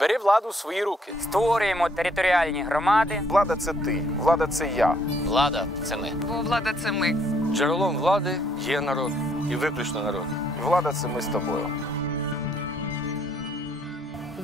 Бери владу в свої руки. Створюємо територіальні громади. Влада це ти, влада це я. Влада це ми. Бо влада це ми. Джерелом влади є народ і виключно народ. І влада це ми з тобою.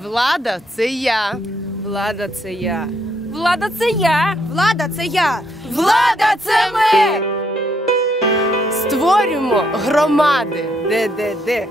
Влада це я. Влада це я. Влада це я. Влада це я. Влада це ми. Створюємо громади. Де, де, де?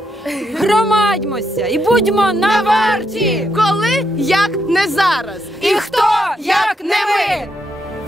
Громадьмося і будьмо на варті. Коли як не зараз. І хто, як не ми?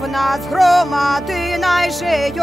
В нас громади найжиють.